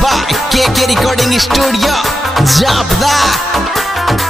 by KK Recording Studio, Japda.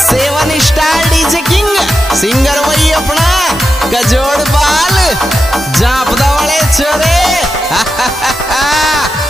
Seven star DJ king singer वही अपना गजोड़ बाल जापदा वाले छोरे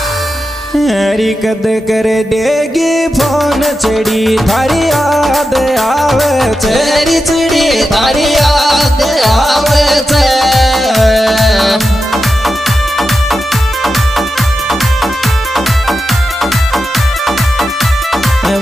हरी कद कर देगी फ़ोन चढ़ी थारी याद आवे चेरी चिड़ी तारी याद आवे छे।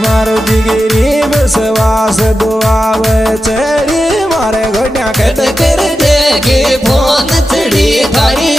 मारो जिगरी विश्वास दुआवे चढ़ी मारे गोड्या कद कर देगी फ़ोन चिड़ी तारी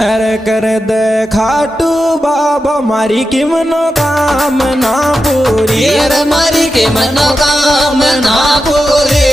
अरे कर दे खाटू बाबा मारी की मनोकामना पूरी। हीर मारी के मनोकामना पूरी।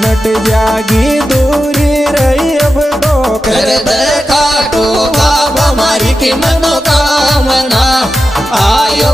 मट जागी दूरी रही अब तो कर कर दे खाटू बाबा मारी की मनोकामना। आयो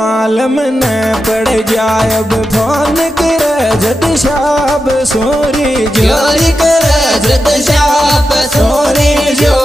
मालम न पड़ जाए अब फ़ोन कर जद शाप सोरी जो कर जद शाप सोरी जो।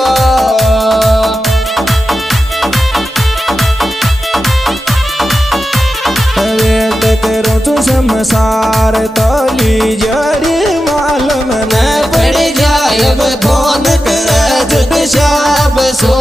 संसार तोली जरी, मालम न पड़ जाए अब फ़ोन कर जद शाप सो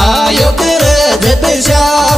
आयो कर जद शाप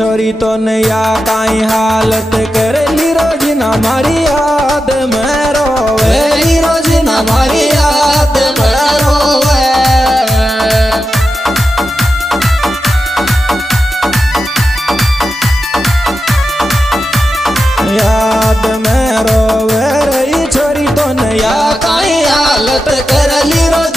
छोरी तो नया काई हालत कर ली ना मारी याद में रोवे। ली न मारी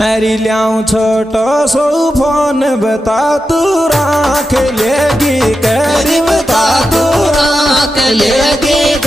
मेरी लियाऊं छोटो सो फ़ोन बता तू राख लेगी करीब बता तू राख लेगी।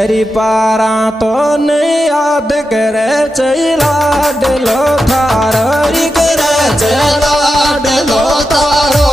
हरी पारा तो नहीं याद करे चला डलो थार करे चला डलो तारो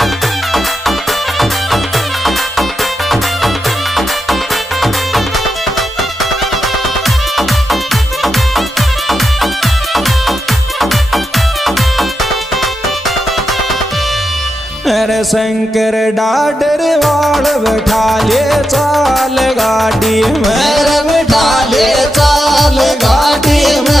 शंकर डाडर वाल बैठा ले चाल गाड़ी में। मेरे बिठा ले चाल गाड़ी में।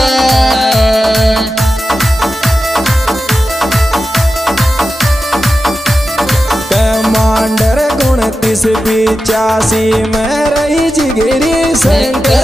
कमांडर उनतीस पिचासी में रही जिगरी शंकर।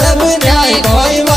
sớm nay gọi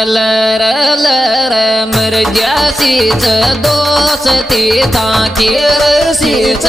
अरल रल र मर जासीच दोस्ती ताकी रसीच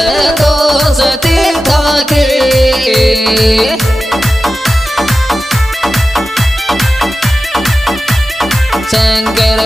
शंकर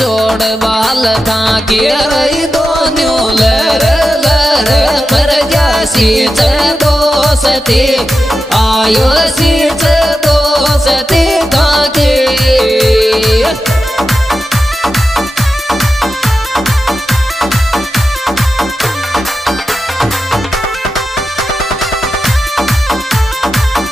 जोड़ बाल ताकी रई दोन्यों लर लर दोस्ती आयो